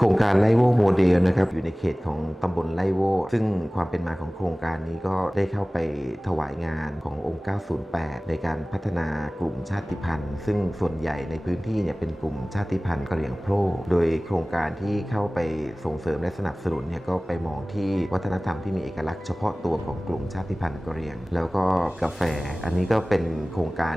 โครงการไล่โวโมเดลนะครับอยู่ในเขตของตำบลไล่โวซึ่งความเป็นมาของโครงการนี้ก็ได้เข้าไปถวายงานขององค์ 908 ในการพัฒนากลุ่มชาติพันธุ์ ซึ่งส่วนใหญ่ในพื้นที่เนี่ยเป็นกลุ่มชาติพันธุ์กะเหรี่ยงโพร่โดยโครงการที่เข้าไปส่งเสริมและสนับสนุนเนี่ยก็ไปมองที่วัฒนธรรมที่มีเอกลักษณ์เฉพาะตัวของกลุ่มชาติพันธุ์กะเหรี่ยง แล้วก็กาแฟ อันนี้ก็เป็นโครงการ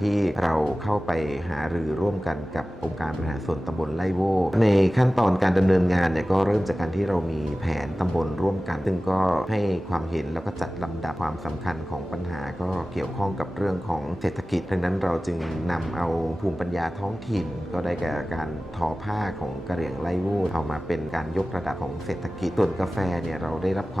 ที่เราเข้าไปหารือร่วมกันกับองค์การบริหารส่วนตำบลไล่โวในขั้นตอนการดำเนินงานเนี่ยก็เริ่มจากการที่เรามีแผนตำบลร่วมกัน ซึ่งก็ให้ความเห็นแล้วก็จัดลำดับความสำคัญของปัญหาก็เกี่ยวข้องกับเรื่องของเศรษฐกิจดังนั้นเราจึงนำเอาภูมิปัญญาท้องถิ่น ก็ได้แก่การทอผ้าของกระเหรี่ยงไล่โวเอามาเป็นการยกระดับของเศรษฐกิจส่วนกาแฟเนี่ยเราได้รับคว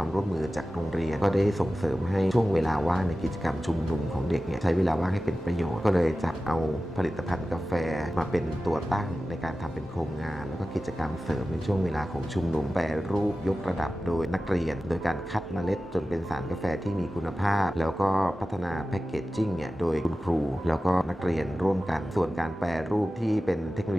ามร่วมมือจากโรงเรียน ก็ได้ส่งเสริมให้ช่วงเวลาว่างในกิจกรรมชุมนุมของเด็กเนี่ยใช้เวลาว่างให้เป็นประโยชน์ ก็เลยจับเอาผลิตภัณฑ์กาแฟมาเป็นตัวตั้งในการทำเป็นโครงงาน แล้วก็กิจกรรมเสริมในช่วงช่วงเวลาของชุมนุมแปรรูปยกระดับโดยนักเรียน โดยการคัดเมล็ดจนเป็นสารกาแฟที่มีคุณภาพ แล้วก็พัฒนาแพคเกจจิ้งเนี่ยโดยคุณครู แล้วก็นักเรียนร่วมกัน ส่วนการแปรรูปที่เป็นเทคโนโล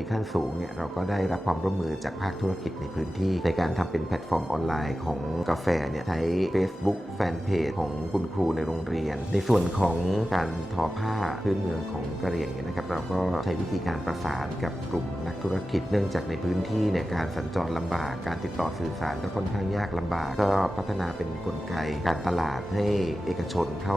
ยีขั้นสูงเนี่ยเราก็ได้รับความร่วมมือจากภาคธุรกิจในพื้นที่ ในการทำเป็นแพลตฟอร์มออนไลน์ของกาแฟเนี่ยใช้ Facebook แฟนเพจของคุณครูในโรงเรียน ในส่วนของการทอผ้าพื้นเมืองของกะเหรี่ยงเนี่ยนะครับเราก็ใช้วิธีการประสานกับกลุ่มนักธุรกิจเนื่องจากในพื้นที่เนี่ยการสัญจรลำบาก การติดต่อสื่อสารก็ค่อนข้างยากลำบาก ก็พัฒนาเป็นกลไกการตลาดให้เอกชนเข้า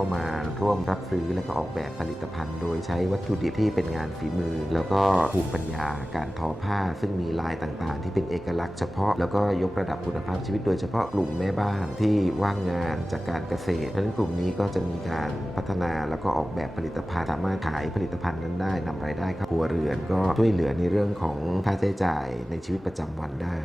มาร่วมรับซื้อและก็ออกแบบผลิตภัณฑ์ โดยใช้วัตถุดิบที่เป็นงานฝีมือ แล้วก็ภูมิปัญญาการทอผ้า ซึ่งมีลายต่างๆ ที่เป็นเอกลักษณ์เฉพาะ แล้วก็ยกระดับคุณภาพชีวิตโดยเฉพาะกลุ่มแม่บ้านที่ว่างงานจากการเกษตรดังนั้นกลุ่มนี้ก็จะมีการพัฒนาแล้วก็ออกแบบผลิตภัณฑ์ สามารถขายผลิตภัณฑ์นั้นได้นำรายได้เข้าครัวเรือน ก็ช่วยเหลือในเรื่องของค่าใช้จ่ายในชีวิตประจำวันได้ hại